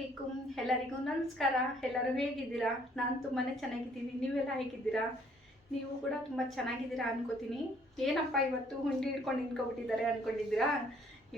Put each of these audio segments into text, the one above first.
ಅಲೈಕುಮ್ ಎಲ್ಲರಿಗೂ ನಮಸ್ಕಾರ. ಎಲ್ಲರೂ ಹೇಗಿದ್ದೀರಾ? ನಾನು ತುಂಬಾ ಚೆನ್ನಾಗಿದ್ದೀನಿ. ನೀವೆಲ್ಲ ಹೇಗಿದ್ದೀರಾ? ನೀವು ಕೂಡ ತುಂಬ ಚೆನ್ನಾಗಿದ್ದೀರಾ ಅನ್ಕೋತೀನಿ. ಏನಪ್ಪ ಇವತ್ತು ಹುಂಡಿ ಹಿಡ್ಕೊಂಡು ನಿಂತ್ಕೊಬಿಟ್ಟಿದ್ದಾರೆ ಅಂದ್ಕೊಂಡಿದ್ದೀರಾ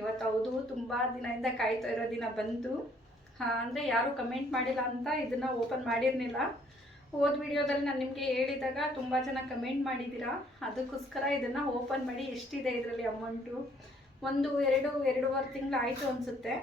ಇವತ್ತು ಹೌದು, ತುಂಬ ದಿನದಿಂದ ಕಾಯ್ತಾ ಇರೋ ದಿನ ಬಂತು. ಅಂದರೆ ಯಾರೂ ಕಮೆಂಟ್ ಮಾಡಿಲ್ಲ ಅಂತ ಇದನ್ನು ಓಪನ್ ಮಾಡಿರಲಿಲ್ಲ. ಹೋದ ವಿಡಿಯೋದಲ್ಲಿ ನಾನು ನಿಮಗೆ ಹೇಳಿದಾಗ ತುಂಬ ಜನ ಕಮೆಂಟ್ ಮಾಡಿದ್ದೀರಾ. ಅದಕ್ಕೋಸ್ಕರ ಇದನ್ನು ಓಪನ್ ಮಾಡಿ ಎಷ್ಟಿದೆ ಇದರಲ್ಲಿ ಅಮೌಂಟು ಒಂದು, ಎರಡು, ಎರಡೂವರೆ ತಿಂಗಳು ಆಯಿತು ಅನಿಸುತ್ತೆ.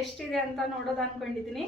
ಎಷ್ಟಿದೆ ಅಂತ ನೋಡೋದು ಅಂದ್ಕೊಂಡಿದ್ದೀನಿ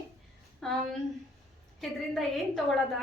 ಇದರಿಂದ ಏನು ತೊಗೊಳೋದ?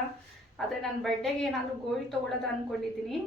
ಆದರೆ ನನ್ನ ಬರ್ಡೇಗೆ ಏನಾದರೂ ಗೋಲ್ಡ್ ತೊಗೊಳೋದ ಅಂದ್ಕೊಂಡಿದ್ದೀನಿ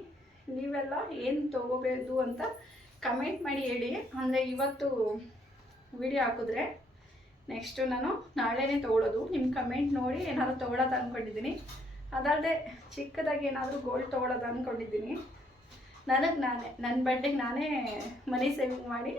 ನೀವೆಲ್ಲ ಏನು ತಗೋಬೇಕು ಅಂತ ಕಮೆಂಟ್ ಮಾಡಿ ಹೇಳಿ. ಅಂದರೆ ಇವತ್ತು ವಿಡಿಯೋ ಹಾಕಿದ್ರೆ ನೆಕ್ಸ್ಟು ನಾನು ನಾಳೆನೇ ತೊಗೊಳೋದು. ನಿಮ್ಮ ಕಮೆಂಟ್ ನೋಡಿ ಏನಾದರೂ ತೊಗೊಳೋದು ಅಂದ್ಕೊಂಡಿದ್ದೀನಿ ಅದಲ್ಲದೆ ಚಿಕ್ಕದಾಗಿ ಏನಾದರೂ ಗೋಲ್ಡ್ ತೊಗೊಳೋದು ಅಂದ್ಕೊಂಡಿದ್ದೀನಿ ನನಗೆ ನಾನೇ ನನ್ನ ಬರ್ಡೇಗೆ ನಾನೇ ಮನಿ ಸೇವಿಂಗ್ ಮಾಡಿ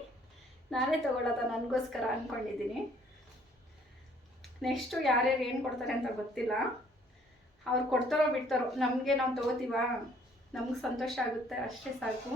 ನಾನೇ ತಗೊಳ್ಳೋದ ನನಗೋಸ್ಕರ ಅಂದ್ಕೊಂಡಿದ್ದೀನಿ ನೆಕ್ಸ್ಟು ಯಾರ್ಯಾರು ಏನು ಕೊಡ್ತಾರೆ ಅಂತ ಗೊತ್ತಿಲ್ಲ. ಅವ್ರು ಕೊಡ್ತಾರೋ ಬಿಡ್ತಾರೋ, ನಮಗೆ ನಾವು ತಗೋತೀವ? ನಮ್ಗೆ ಸಂತೋಷ ಆಗುತ್ತೆ, ಅಷ್ಟೇ ಸಾಕು.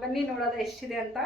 ಬನ್ನಿ ನೋಡೋದು ಎಷ್ಟಿದೆ ಅಂತ.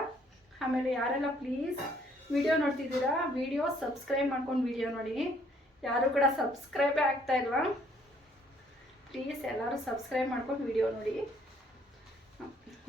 ಆಮೇಲೆ ಯಾರೆಲ್ಲ ಪ್ಲೀಸ್ ವಿಡಿಯೋ ನೋಡ್ತಿದ್ದೀರಾ ವಿಡಿಯೋ ಸಬ್ಸ್ಕ್ರೈಬ್ ಮಾಡ್ಕೊಂಡು ವಿಡಿಯೋ ನೋಡಿ. ಯಾರು ಕೂಡ ಸಬ್ಸ್ಕ್ರೈಬೇ ಆಗ್ತಾ ಇಲ್ವಾ ಪ್ಲೀಸ್ ಎಲ್ಲರೂ ಸಬ್ಸ್ಕ್ರೈಬ್ ಮಾಡ್ಕೊಂಡು ವಿಡಿಯೋ ನೋಡಿ.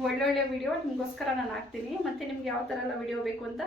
ಒಳ್ಳೊಳ್ಳೆ ವಿಡಿಯೋ ನಿಮಗೋಸ್ಕರ ನಾನು ಹಾಕ್ತೀನಿ. ಮತ್ತು ನಿಮ್ಗೆ ಯಾವ ಥರ ಎಲ್ಲ ವಿಡಿಯೋ ಬೇಕು ಅಂತ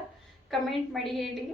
ಕಮೆಂಟ್ ಮಾಡಿ ಹೇಳಿ.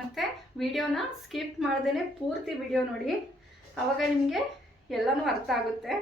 ಮತ್ತೆ ವಿಡಿಯೋನ ಸ್ಕಿಪ್ ಮಾಡ್ದೇ ಪೂರ್ತಿ ವಿಡಿಯೋ ನೋಡಿ. ಅವಾಗ ನಿಮಗೆ ಎಲ್ಲನೂ ಅರ್ಥ ಆಗುತ್ತೆ.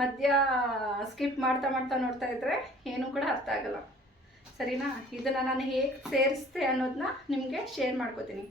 ಮಧ್ಯ ಸ್ಕಿಪ್ ಮಾಡ್ತಾ ಮಾಡ್ತಾ ನೋಡ್ತಾ ಇದ್ರೆ ಏನೂ ಕೂಡ ಅರ್ಥ ಆಗಲ್ಲ. ಸರಿನಾ? ಇದನ್ನು ನಾನು ಹೇಗೆ ಸೇರಿಸ್ತೆ ಅನ್ನೋದನ್ನ ನಿಮಗೆ ಶೇರ್ ಮಾಡ್ಕೋತೀನಿ.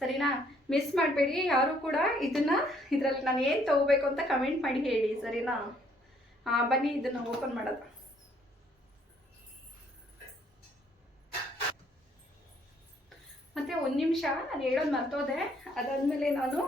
ಸರಿನಾ? ಮಿಸ್ ಮಾಡಬೇಡಿ, ಯಾರು ಕೂಡ ಇದನ್ನು ಇದರಲ್ಲಿ ನಾನು ಏನು ತೊಗೋಬೇಕು ಅಂತ ಕಮೆಂಟ್ ಮಾಡಿ ಹೇಳಿ, ಸರಿನಾ? ಹಾಂ ಬನ್ನಿ, ಇದನ್ನು ಓಪನ್ ಮಾಡೋದು. ಮತ್ತು ಒಂದು ನಿಮಿಷ, ನಾನು ಹೇಳೋದು ಮರ್ತೋದೆ. ಅದಾದಮೇಲೆ ನಾನು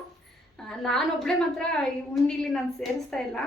ನಾನು ನಾನೊಬ್ಳೆ ಮಾತ್ರ ಈ ಉಂಡಿಲಿ ನಾನು ಸೇರಿಸ್ತಾ ಇಲ್ಲ.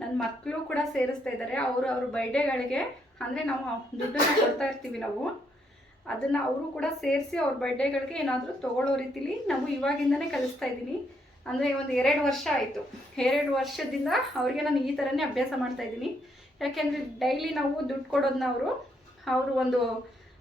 ನನ್ನ ಮಕ್ಕಳು ಕೂಡ ಸೇರಿಸ್ತಾ ಇದ್ದಾರೆ ಅವರು ಅವ್ರ ಬರ್ಡೇಗಳಿಗೆ ಅಂದರೆ ನಾವು ದುಡ್ಡನ್ನು ಕೊಡ್ತಾ ಇರ್ತೀವಿ ನಾವು. ಅದನ್ನು ಅವರು ಕೂಡ ಸೇರಿಸಿ ಅವ್ರ ಬರ್ಡೇಗಳಿಗೆ ಏನಾದರೂ ತೊಗೊಳ್ಳೋ ರೀತಿಲಿ ನಾವು ಇವಾಗಿಂದನೇ ಕಲಿಸ್ತಾ ಇದ್ದೀನಿ. ಅಂದರೆ ಒಂದು ಎರಡು ವರ್ಷ ಆಯಿತು. ಎರಡು ವರ್ಷದಿಂದ ಅವ್ರಿಗೆ ನಾನು ಈ ಥರನೇ ಅಭ್ಯಾಸ ಮಾಡ್ತಾ ಇದ್ದೀನಿ. ಯಾಕೆಂದರೆ ಡೈಲಿ ನಾವು ದುಡ್ಡು ಕೊಡೋದನ್ನ ಅವರು ಅವರು ಒಂದು,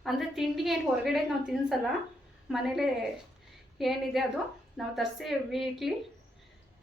ಅಂದರೆ ತಿಂಡಿಗೆ ಏನು ಹೊರಗಡೆ ನಾವು ತಿನ್ಸಲ್ಲ, ಮನೇಲೇ ಏನಿದೆ ಅದು ನಾವು ತರಿಸಿ ವೀಕ್ಲಿ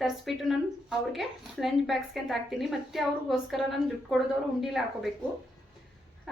ತರಿಸ್ಬಿಟ್ಟು ನಾನು ಅವ್ರಿಗೆ ಲಂಚ್ ಬ್ಯಾಗ್ಸ್ಗೆ ಅಂತ ಹಾಕ್ತೀನಿ. ಮತ್ತು ಅವ್ರಿಗೋಸ್ಕರ ನಾನು ದುಡ್ಡು ಕೊಡೋದವ್ರು ಉಂಡಿಲಿ ಹಾಕೋಬೇಕು.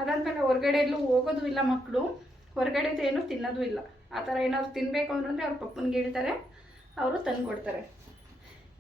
ಅದಾದಮೇಲೆ ಹೊರಗಡೆ ಎಲ್ಲೂ ಹೋಗೋದು ಇಲ್ಲ ಮಕ್ಕಳು ಹೊರಗಡೆದು ಏನು ತಿನ್ನೋದು ಇಲ್ಲ. ಆ ಥರ ಏನಾದ್ರು ತಿನ್ನಬೇಕು ಅಂದ್ರೆ ಅವ್ರ ಪಪ್ಪನಿಗೆ ಹೇಳ್ತಾರೆ ಅವರು ತಂದು ಕೊಡ್ತಾರೆ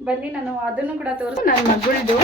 ಬನ್ನಿ, ನಾನು ಅದನ್ನು ಕೂಡ ತೋರಿಸು ನನ್ನ ಮಗಳದು.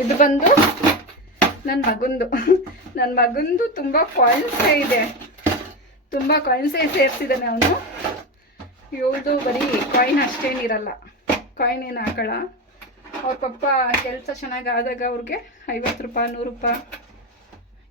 ಇದು ಬಂದು ನನ್ನ ಮಗಂದು. ನನ್ನ ಮಗಂದು ತುಂಬ ಕಾಯಿನ್ಸೇ ಇದೆ. ತುಂಬ ಕಾಯಿನ್ಸೇ ಸೇರಿಸಿದ್ದಾನೆ ಅವನು. ಇವಳ್ದು ಬರೀ ಕಾಯಿನ್ ಅಷ್ಟೇನಿರಲ್ಲ. ಕಾಯಿನ್ ಏನು ಹಾಕಳ ಅವ್ರ ಪಪ್ಪ ಕೆಲಸ ಚೆನ್ನಾಗಿ ಆದಾಗ ಅವ್ರಿಗೆ ಐವತ್ತು ರೂಪಾಯಿ, ನೂರು ರೂಪಾಯಿ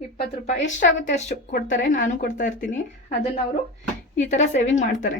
ಇಪ್ಪತ್ತು ರೂಪಾಯಿ. ಎಷ್ಟಾಗುತ್ತೆ ಅಷ್ಟು ಕೊಡ್ತಾರೆ? ನಾನು ಕೊಡ್ತಾ ಇರ್ತೀನಿ. ಅದನ್ನು ಅವರು ಈ ಥರ ಸೇವಿಂಗ್ ಮಾಡ್ತಾರೆ.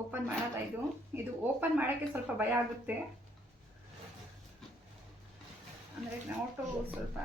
ಓಪನ್ ಮಾಡಲ್ಲ ಇದು. ಇದು ಓಪನ್ ಮಾಡೋಕ್ಕೆ ಸ್ವಲ್ಪ ಭಯ ಆಗುತ್ತೆ. ಅಂದರೆ ನೋಟು ಸ್ವಲ್ಪ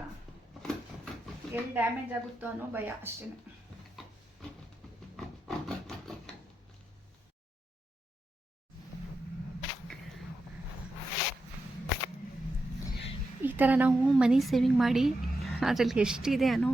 ಎಲ್ಲಿ ಡ್ಯಾಮೇಜ್ ಆಗುತ್ತೋ ಅನ್ನೋ ಭಯ ಅಷ್ಟೇ ಥರ ನಾವು ಮನಿ ಸೇವಿಂಗ್ ಮಾಡಿ ಅದರಲ್ಲಿ ಎಷ್ಟಿದೆ ಅನ್ನೋ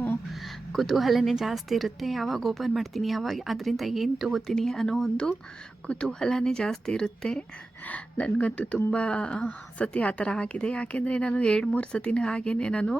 ಕುತೂಹಲನೇ ಜಾಸ್ತಿ ಇರುತ್ತೆ. ಯಾವಾಗ ಓಪನ್ ಮಾಡ್ತೀನಿ, ಯಾವಾಗ ಅದರಿಂದ ಏನು ತೊಗೋತೀನಿ ಅನ್ನೋ ಒಂದು ಕುತೂಹಲನೇ ಜಾಸ್ತಿ ಇರುತ್ತೆ. ನನಗಂತೂ ತುಂಬ ಸತಿ ಆ ಥರ ಆಗಿದೆ. ಯಾಕೆಂದರೆ ನಾನು ಎರಡು ಮೂರು ಸತಿನ ಹಾಗೇ ನಾನು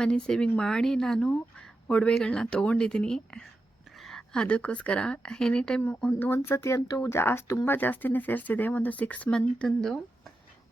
ಮನಿ ಸೇವಿಂಗ್ ಮಾಡಿ ನಾನು ಒಡವೆಗಳನ್ನ ತೊಗೊಂಡಿದ್ದೀನಿ. ಅದಕ್ಕೋಸ್ಕರ ಎನಿ ಟೈಮ್ ಒಂದು ಒಂದು ಸತಿ ಅಂತೂ ಜಾಸ್ತಿ ತುಂಬ ಜಾಸ್ತಿನೇ ಸೇರಿಸಿದೆ. ಒಂದು ಸಿಕ್ಸ್ ಮಂತಂದು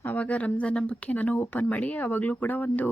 ಆವಾಗ ರಂಜಾನ್ ಹಬ್ಬಕ್ಕೆ ನಾನು ಓಪನ್ ಮಾಡಿ ಆವಾಗಲೂ ಕೂಡ ಒಂದು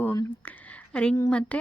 ರಿಂಗ್ ಮತ್ತು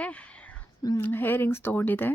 ಹೇರಿಂಗ್ಸ್ ರಿಂಗ್ಸ್ ತೊಗೊಂಡಿದ್ದೆ.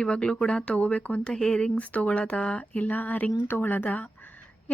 ಇವಾಗಲೂ ಕೂಡ ತೊಗೋಬೇಕು ಅಂತ ಹೇರಿಂಗ್ಸ್ ರಿಂಗ್ಸ್ ತೊಗೊಳೋದ, ಇಲ್ಲ ರಿಂಗ್ ತೊಗೊಳೋದ.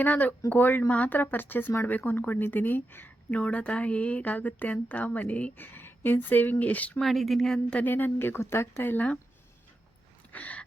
ಏನಾದರೂ ಗೋಲ್ಡ್ ಮಾತ್ರ ಪರ್ಚೇಸ್ ಮಾಡಬೇಕು ಅಂದ್ಕೊಂಡಿದ್ದೀನಿ ನೋಡೋದ ಹೇಗಾಗುತ್ತೆ ಅಂತ ಮನಿ ಏನು ಸೇವಿಂಗ್ ಎಷ್ಟು ಮಾಡಿದ್ದೀನಿ ಅಂತಲೇ ನನಗೆ ಗೊತ್ತಾಗ್ತಾ ಇಲ್ಲ.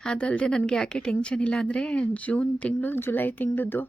ಅದಲ್ಲದೆ ನನಗೆ ಯಾಕೆ ಟೆನ್ಷನ್ ಇಲ್ಲ ಅಂದರೆ ಜೂನ್ ತಿಂಗಳು ಜುಲೈ ತಿಂಗಳದ್ದು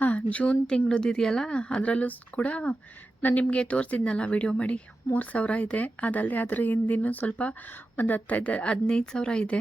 ಹಾಂ, ಜೂನ್ ತಿಂಗಳದ್ದು ಇದೆಯಲ್ಲ, ಅದರಲ್ಲೂ ಕೂಡ ನಾನು ನಿಮಗೆ ತೋರಿಸಿದ್ನಲ್ಲ ವಿಡಿಯೋ ಮಾಡಿ. ಮೂರು ಸಾವಿರ ಇದೆ. ಅದಲ್ಲದೆ ಅದರ ಹಿಂದಿನೂ ಸ್ವಲ್ಪ ಒಂದು ಹತ್ತೈದು, ಹದಿನೈದು ಸಾವಿರ ಇದೆ.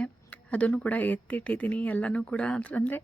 ಅದನ್ನು ಕೂಡ ಎತ್ತಿಟ್ಟಿದ್ದೀನಿ. ಎಲ್ಲನೂ ಕೂಡ ಅಂದರೆ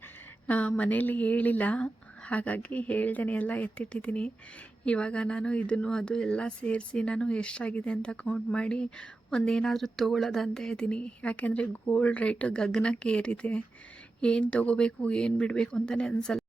ಮನೆಯಲ್ಲಿ ಹೇಳಿಲ್ಲ. ಹಾಗಾಗಿ ಹೇಳ್ದೇನೆ ಎಲ್ಲ ಎತ್ತಿಟ್ಟಿದ್ದೀನಿ. ಇವಾಗ ನಾನು ಇದನ್ನು, ಅದು ಎಲ್ಲ ಸೇರಿಸಿ ನಾನು ಎಷ್ಟಾಗಿದೆ ಅಂತ ಕೌಂಟ್ ಮಾಡಿ ಒಂದೇನಾದರೂ ತೊಗೊಳ್ಳೋದಂತ ಇದ್ದೀನಿ. ಯಾಕೆಂದರೆ ಗೋಲ್ಡ್ ರೇಟ್ ಗಗನಕ್ಕೆ ಏರಿದೆ ಏನು ತೊಗೋಬೇಕು, ಏನು ಬಿಡಬೇಕು ಅಂತಲೇ ಅನ್ಸಲ್ಲ.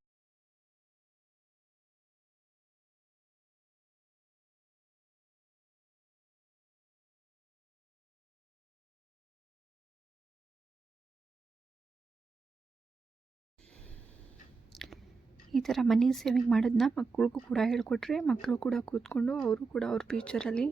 ಈ ಥರ ಮನಿ ಸೇವಿಂಗ್ ಮಾಡೋದನ್ನ ಮಕ್ಕಳಿಗೂ ಕೂಡ ಹೇಳ್ಕೊಟ್ರೆ ಮಕ್ಕಳು ಕೂಡ ಕೂತ್ಕೊಂಡು ಅವರು ಕೂಡ ಅವ್ರ ಫ್ಯೂಚರಲ್ಲಿ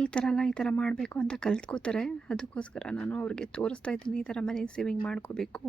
ಈ ಥರ ಎಲ್ಲ ಈ ಥರ ಮಾಡಬೇಕು ಅಂತ ಕಲ್ತ್ಕೋತಾರೆ. ಅದಕ್ಕೋಸ್ಕರ ನಾನು ಅವ್ರಿಗೆ ತೋರಿಸ್ತಾ ಇದ್ದೀನಿ ಈ ಥರ ಮನಿ ಸೇವಿಂಗ್ ಮಾಡ್ಕೋಬೇಕು.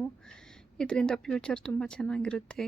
ಇದರಿಂದ ಫ್ಯೂಚರ್ ತುಂಬ ಚೆನ್ನಾಗಿರುತ್ತೆ.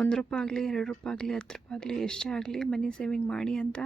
ಒಂದು ರೂಪಾಯಿ ಆಗಲಿ, ಎರಡು ರೂಪಾಯಿ ಆಗಲಿ, ಹತ್ತು ರೂಪಾಯಿ ಆಗಲಿ, ಎಷ್ಟೇ ಆಗಲಿ ಮನಿ ಸೇವಿಂಗ್ ಮಾಡಿ ಅಂತ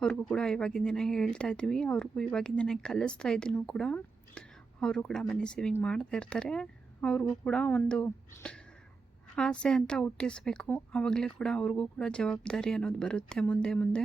ಅವ್ರಿಗೂ ಕೂಡ ಇವಾಗಿನ ಹೇಳ್ತಾ ಇದ್ದೀವಿ. ಅವ್ರಿಗೂ ಇವಾಗಿನ ಕಲಿಸ್ತಾ ಇದ್ದೀನೂ ಕೂಡ. ಅವರು ಕೂಡ ಮನಿ ಸೇವಿಂಗ್ ಮಾಡ್ತಾ ಇರ್ತಾರೆ. ಅವ್ರಿಗೂ ಕೂಡ ಒಂದು ಆಸೆ ಅಂತ ಹುಟ್ಟಿಸ್ಬೇಕು. ಆವಾಗಲೇ ಕೂಡ ಅವ್ರಿಗೂ ಕೂಡ ಜವಾಬ್ದಾರಿ ಅನ್ನೋದು ಬರುತ್ತೆ ಮುಂದೆ ಮುಂದೆ.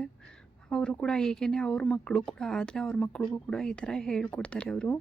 ಅವರು ಕೂಡ ಹೀಗೇ ಅವ್ರ ಮಕ್ಕಳು ಕೂಡ, ಆದರೆ ಅವ್ರ ಮಕ್ಳಿಗೂ ಕೂಡ ಈ ಥರ ಹೇಳ್ಕೊಡ್ತಾರೆ ಅವರು.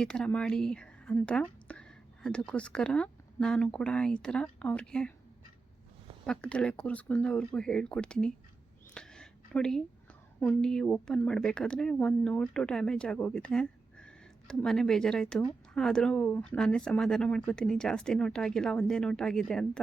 ಈ ಥರ ಮಾಡಿ ಅಂತ. ಅದಕ್ಕೋಸ್ಕರ ನಾನು ಕೂಡ ಈ ಥರ ಅವ್ರಿಗೆ ಪಕ್ಕದಲ್ಲೇ ಕೂರಿಸ್ಕೊಂಡು ಅವ್ರಿಗೂ ಹೇಳ್ಕೊಡ್ತೀನಿ. ನೋಡಿ ಉಂಡಿ ಓಪನ್ ಮಾಡಬೇಕಾದ್ರೆ ಒಂದು ನೋಟು ಡ್ಯಾಮೇಜ್ ಆಗೋಗಿದೆ. ತುಂಬಾ ಬೇಜಾರಾಯಿತು. ಆದರೂ ನಾನೇ ಸಮಾಧಾನ ಮಾಡ್ಕೋತೀನಿ. ಜಾಸ್ತಿ ನೋಟ್ ಆಗಿಲ್ಲ, ಒಂದೇ ನೋಟ್ ಆಗಿದೆ ಅಂತ.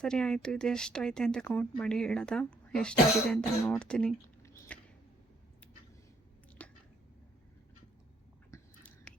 ಸರಿ ಆಯಿತು. ಇದು ಎಷ್ಟಾಯಿತು ಅಂತ ಕೌಂಟ್ ಮಾಡಿ ಹೇಳೋದ? ಎಷ್ಟಾಗಿದೆ ಅಂತ ನೋಡ್ತೀನಿ.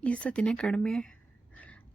ಈ ಸತಿನೇ ಕಡಿಮೆ.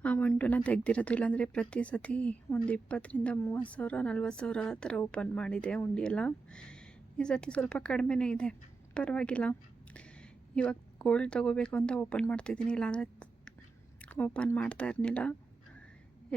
ಆ ಮಂಟುನ ತೆಗ್ದಿರೋದು ಇಲ್ಲಾಂದರೆ ಪ್ರತಿ ಸತಿ ಒಂದು ಇಪ್ಪತ್ತರಿಂದ ಮೂವತ್ತು ಸಾವಿರ, ನಲ್ವತ್ತು ಸಾವಿರ ಆ ಥರ ಓಪನ್ ಮಾಡಿದೆ ಉಂಡಿಯೆಲ್ಲ ಈ ಸತಿ ಸ್ವಲ್ಪ ಕಡಿಮೆನೇ ಇದೆ. ಪರವಾಗಿಲ್ಲ. ಇವಾಗ ಗೋಲ್ಡ್ ತೊಗೋಬೇಕು ಅಂತ ಓಪನ್ ಮಾಡ್ತಿದ್ದೀನಿ. ಇಲ್ಲಾಂದರೆ ಓಪನ್ ಮಾಡ್ತಾ ಇರಲಿಲ್ಲ.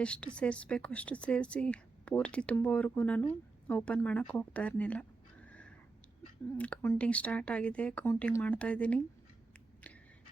ಎಷ್ಟು ಸೇರಿಸ್ಬೇಕು ಅಷ್ಟು ಸೇರಿಸಿ ಪೂರ್ತಿ ತುಂಬೋವರೆಗೂ ನಾನು ಓಪನ್ ಮಾಡೋಕ್ಕೆ ಹೋಗ್ತಾ ಇರಲಿಲ್ಲ. ಕೌಂಟಿಂಗ್ ಸ್ಟಾರ್ಟ್ ಆಗಿದೆ. ಕೌಂಟಿಂಗ್ ಮಾಡ್ತಾಯಿದ್ದೀನಿ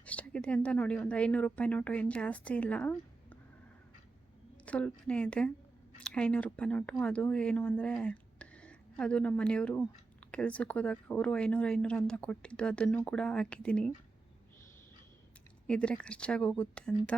ಎಷ್ಟಾಗಿದೆ ಅಂತ ನೋಡಿ, ಒಂದು ಐನೂರು ರೂಪಾಯಿ ನೋಟು ಏನು ಜಾಸ್ತಿ ಇಲ್ಲ. ಸ್ವಲ್ಪನೇ ಇದೆ. ಐನೂರು ರೂಪಾಯಿ ನೋಟು. ಅದು ಏನು ಅಂದರೆ, ಅದು ನಮ್ಮ ಮನೆಯವರು ಕೆಲಸಕ್ಕೆ ಹೋದಾಗ ಅವರು ಐನೂರು ಐನೂರು ಅಂತ ಕೊಟ್ಟಿದ್ದು. ಅದನ್ನು ಕೂಡ ಹಾಕಿದ್ದೀನಿ. ಇದ್ರೆ ಖರ್ಚಾಗಿ ಹೋಗುತ್ತೆ ಅಂತ.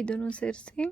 ಇದನ್ನು ಸೇರಿಸಿ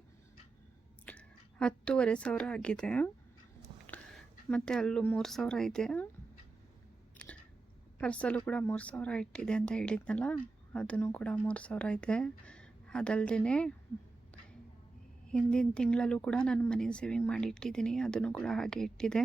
ಹತ್ತೂವರೆ ಸಾವಿರ ಆಗಿದೆ. ಮತ್ತು ಅಲ್ಲೂ ಮೂರು ಸಾವಿರ ಇದೆ. ಪರ್ಸಲ್ಲೂ ಕೂಡ ಮೂರು ಸಾವಿರ ಇಟ್ಟಿದೆ ಅಂತ ಹೇಳಿದ್ನಲ್ಲ, ಅದನ್ನು ಕೂಡ ಮೂರು ಸಾವಿರ ಇದೆ. ಅದಲ್ಲದೆ ಹಿಂದಿನ ತಿಂಗಳಲ್ಲೂ ಕೂಡ ನಾನು ಮನಿ ಸೇವಿಂಗ್ ಮಾಡಿ ಇಟ್ಟಿದ್ದೀನಿ, ಅದನ್ನು ಕೂಡ ಹಾಗೆ ಇಟ್ಟಿದೆ.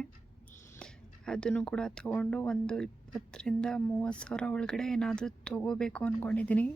ಅದನ್ನು ಕೂಡ ತೊಗೊಂಡು ಒಂದು ಇಪ್ಪತ್ತರಿಂದ ಮೂವತ್ತು ಸಾವಿರ ಒಳಗಡೆ ಏನಾದರೂ ತೊಗೋಬೇಕು ಅಂದ್ಕೊಂಡಿದ್ದೀನಿ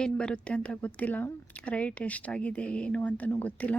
ಏನು ಬರುತ್ತೆ ಅಂತ ಗೊತ್ತಿಲ್ಲ. ರೇಟ್ ಎಷ್ಟಾಗಿದೆ, ಏನು ಅಂತಲೂ ಗೊತ್ತಿಲ್ಲ.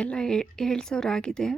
ಎಲ್ಲ ಏಳು ಸಾವಿರ ಆಗಿದೆ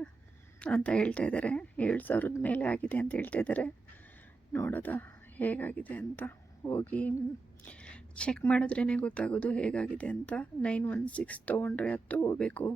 ಅಂತ ಹೇಳ್ತಾ ಇದ್ದಾರೆ. ಏಳು ಸಾವಿರದ ಮೇಲೆ ಆಗಿದೆ ಅಂತ ಹೇಳ್ತಾ ಇದ್ದಾರೆ. ನೋಡೋದ, ಹೇಗಾಗಿದೆ ಅಂತ. ಹೋಗಿ ಚೆಕ್ ಮಾಡಿದ್ರೇ ಗೊತ್ತಾಗೋದು ಹೇಗಾಗಿದೆ ಅಂತ. ನೈನ್ ಒನ್ ಸಿಕ್ಸ್ ತೊಗೊಂಡ್ರೆ ಅದು ತೊಗೋಬೇಕು.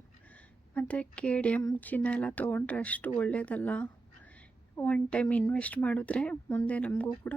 ಮತ್ತು ಕೆ ಡಿ ಎಂ ಚಿನ್ನ ಎಲ್ಲ ತೊಗೊಂಡ್ರೆ ಅಷ್ಟು ಒಳ್ಳೆಯದಲ್ಲ ಒನ್ ಟೈಮ್ ಇನ್ವೆಸ್ಟ್ ಮಾಡಿದ್ರೆ ಮುಂದೆ ನಮಗೂ ಕೂಡ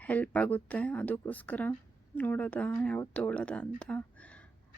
ಹೆಲ್ಪ್ ಆಗುತ್ತೆ. ಅದಕ್ಕೋಸ್ಕರ ನೋಡೋದ, ಯಾವ್ದು ತೊಗೊಳೋದ ಅಂತ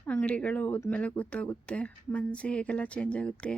ಅಂಗಡಿಗಳು ಹೋದ್ಮೇಲೆ ಗೊತ್ತಾಗುತ್ತೆ. ಮನಸ್ಸು ಹೇಗೆಲ್ಲ ಚೇಂಜ್ ಆಗುತ್ತೆ,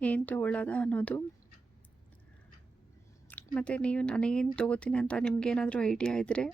ಏನು ತೊಗೊಳ್ಳೋದ ಅನ್ನೋದು. ಮತ್ತು ನೀವು ನಾನೇನು ತೊಗೋತೀನಿ ಅಂತ ನಿಮಗೇನಾದರೂ ಐಡಿಯಾ ಇದ್ದರೆ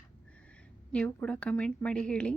ನೀವು ಕೂಡ ಕಮೆಂಟ್ ಮಾಡಿ ಹೇಳಿ.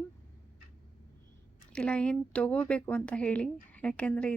ಇಲ್ಲ, ಏನು ತೊಗೋಬೇಕು ಅಂತ ಹೇಳಿ ಯಾಕೆಂದರೆ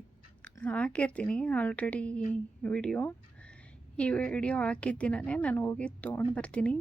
ಹಾಕಿರ್ತೀನಿ ಆಲ್ರೆಡಿ ವಿಡಿಯೋ ಈ ವಿಡಿಯೋ ಹಾಕಿದ ದಿನವೇ ನಾನು ಹೋಗಿ ತೊಗೊಂಡು ಬರ್ತೀನಿ.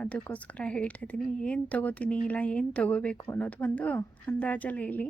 ಅದಕ್ಕೋಸ್ಕರ ಹೇಳ್ತಾ ಇದ್ದೀನಿ, ಏನು ತೊಗೋತೀನಿ ಇಲ್ಲ ಏನು ತೊಗೋಬೇಕು ಅನ್ನೋದು ಒಂದು ಅಂದಾಜಲ್ಲಿ ಹೇಳಿ.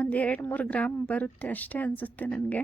ಒಂದು ಎರಡು ಮೂರು ಗ್ರಾಮ್ ಬರುತ್ತೆ ಅಷ್ಟೇ ಅನಿಸುತ್ತೆ ನನಗೆ.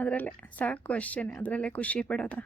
ಅದರಲ್ಲೇ ಸಾಕು ಅಷ್ಟೇ ಅದರಲ್ಲೇ ಖುಷಿ ಪಡೋದ.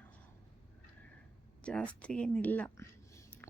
ಜಾಸ್ತಿ ಏನಿಲ್ಲ.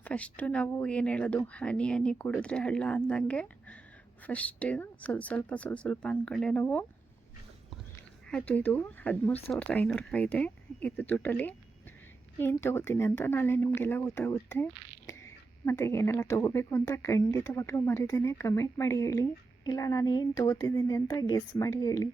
ಫಸ್ಟು ನಾವು ಏನು ಹೇಳೋದು, ಹನಿ ಹನಿ ಕುಡಿದ್ರೆ ಹಳ್ಳ ಅಂದಂಗೆ ಫಸ್ಟ್ ಸ್ವಲ್ಪ ಸ್ವಲ್ಪ ಸ್ವಲ್ಪ ಸ್ವಲ್ಪ ಅಂದ್ಕೊಂಡೆ ನಾವು. ಆಯಿತು ಇದು ಹದಿಮೂರು ಸಾವಿರದ ಐನೂರು ರೂಪಾಯಿ ಇದೆ ಇದು ದುಡ್ಡಲ್ಲಿ. ಏನು ತೊಗೋತೀನಿ ಅಂತ ನಾಳೆ ನಿಮಗೆಲ್ಲ ಗೊತ್ತಾಗುತ್ತೆ. ಮತ್ತು ಏನೆಲ್ಲ ತೊಗೋಬೇಕು ಅಂತ ಖಂಡಿತವಾಗ್ಲೂ ಮರಿದೇನೆ. ಕಮೆಂಟ್ ಮಾಡಿ ಹೇಳಿ. ಇಲ್ಲ, ನಾನು ಏನು ತೊಗೋತಿದ್ದೀನಿ ಅಂತ ಗೆಸ್ ಮಾಡಿ ಹೇಳಿ.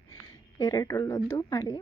ಎರಡರಲ್ಲೊಂದು ಮಾಡಿ.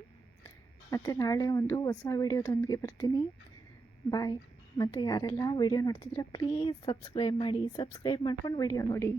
ಮತ್ತು ನಾಳೆ ಒಂದು ಹೊಸ ವಿಡಿಯೋದೊಂದಿಗೆ ಬರ್ತೀನಿ. ಬಾಯ್ ಮತ್ತು ಯಾರೆಲ್ಲ ವಿಡಿಯೋ ನೋಡ್ತಿದ್ರೆ ಪ್ಲೀಸ್ ಸಬ್ಸ್ಕ್ರೈಬ್ ಮಾಡಿ. ಸಬ್ಸ್ಕ್ರೈಬ್ ಮಾಡ್ಕೊಂಡು ವಿಡಿಯೋ ನೋಡಿ.